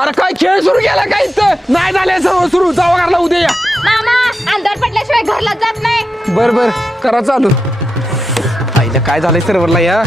अरे काय खेळ सुरू केला काय इथं? नाही झाले सर्व सुरू. जावा करला उद्या या. मामा अंधार पडल्याशिवाय घरला जात नाही. बर बर. करा चालू. आईला काय झालंय सर्व्हरला या?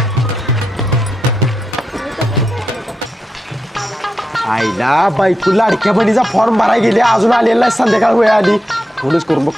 आईला बायको लाडक्या बहिणीचा फॉर्म भरायला गेले. अजून आलेला नाही संध्याकाळ वेळ आली. फोनच करून बघ.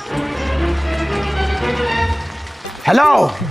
हॅलो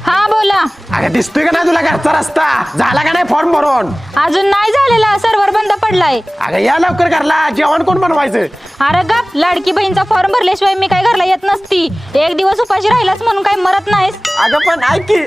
हा बोला. अगं दिसतोय का नाही तुला घरचा रस्ता? झाला का नाही फॉर्म भरून? अजून नाही झालेला. सर्व्हर बंद पडलाय. अगं या लवकर घरला. जेवण कोण बनवायचं? अरे गप. लाडकी बहीणचा फॉर्म भरल्याशिवाय मी काय घरला येत नसती. एक दिवस उपाशी राहिलाच म्हणून काय मरत नाहीस? अगं पण ऐक की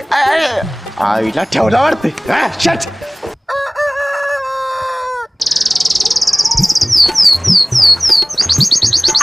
आईला ठेवला वाटते हा, शट.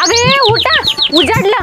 अगे उठा. उजाडला.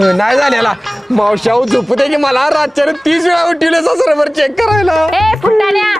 नाही झालेला. मावशाऊ झोपू दे की मला. रातच्या तीस वेळा उठवलं सर्व्हर चेक करायला. ए फुटाण्या.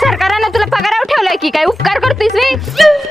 सरकारनं तुला पगारावर ठेवलाय की काय? उपकार करतोयस वे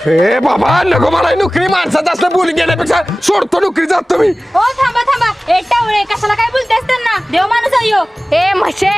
हे बाबा नको मला नोकरी माणसात असलं बोलून गेल्यापेक्षा सोडतो नोकरी जातो मी. हो थांबा थांबा. ए टावळे कशाला काय बोलतेस त्यांना? देव माणूस आहे ह्यो. ए म्हशे.